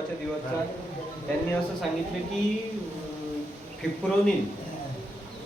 दिवसचा त्यांनी असं सांगितलं की फिप्रोनिल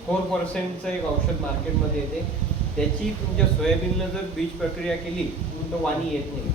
फोर पर्सेंटचं एक औषध मार्केटमध्ये येते. त्याची तुमच्या सोयाबीनला जर बीज प्रक्रिया केली तर वाणी येत नाही.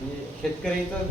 म्हणजे शेतकऱ्याचं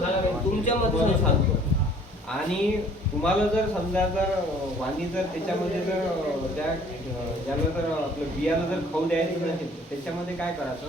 सांगा तुमच्या मधून सांगतो. आणि तुम्हाला जर समजा जर वाणी जर त्याच्यामध्ये जर त्या ज्याला जर आपलं बियाला जर खाऊ द्यायचं त्याच्यामध्ये काय करायचं?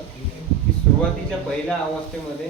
की सुरुवातीच्या पहिल्या अवस्थेमध्ये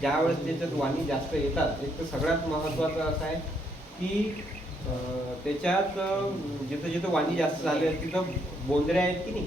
ज्यावेळेस त्याच्यात वाणी जास्त येतात एक तर सगळ्यात महत्त्वाचं असं आहे की त्याच्यात जिथं जिथं वाणी जास्त झाले तिथं बोंदरे आहेत की नाही?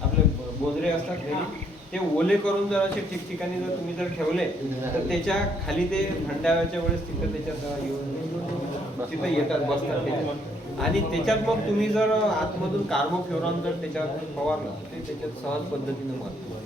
आपले बोंदरे असतात घरी ते ओले करून जर असे ठिकठिकाणी जर तुम्ही जर ठेवले तर त्याच्याखाली ते थंडाव्याच्या वेळेस तिथं त्याच्यात येऊन तिथं येतात बसतात त्याच्यात आणि त्याच्यात मग तुम्ही जर आतमधून कार्बोफ्युरॉन जर त्याच्यावर फवारलं तर ते त्याच्यात सहज पद्धतीनं मरतं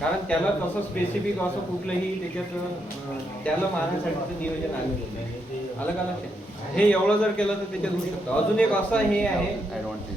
कारण त्याला तसं स्पेसिफिक असं कुठलंही त्याच्यात त्याला मारण्यासाठीचं नियोजन आलेलं नाही आलं का लक्षात? हे एवढं जर केलं तर त्याच्यात होऊ शकतं. अजून एक असं हे आहे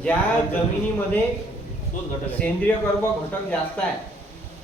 ज्या जमिनीमध्ये सेंद्रिय कर्ब घटक जास्त आहे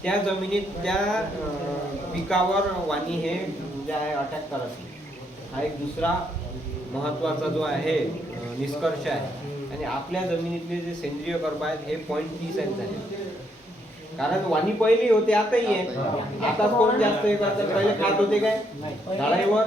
त्या जमिनीत त्या पिकावर वाणी हे जे आहे अटॅक करत नाही. हा एक दुसरा महत्त्वाचा जो आहे निष्कर्ष आहे. आणि आपल्या जमिनीतले जे सेंद्रिय कर्ब आहेत हे पॉईंट तीस आहेत झाले. कारण वाणी पहिली होते आताही आहे. आता कोण जास्त हे करतात पहिले खात होते काय? झाडावर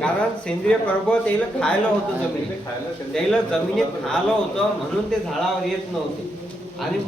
कारण सेंद्रिय कर्ब त्याला खायला होतं जमिनीत. त्याला जमिनीत खायला होतं म्हणून ते झाडावर येत नव्हते. आणि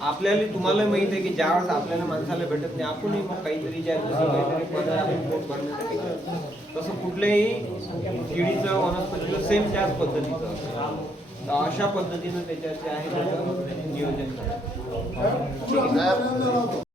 आपल्याला तुम्हाला माहीत आहे की ज्यावेळेस आपल्याला माणसाला भेटत नाही आपणही मग काहीतरी ज्या. तसं कुठल्याही किडीचं वनस्पतीचं सेम त्याच पद्धतीचं. अशा पद्धतीनं त्याच्यात जे आहे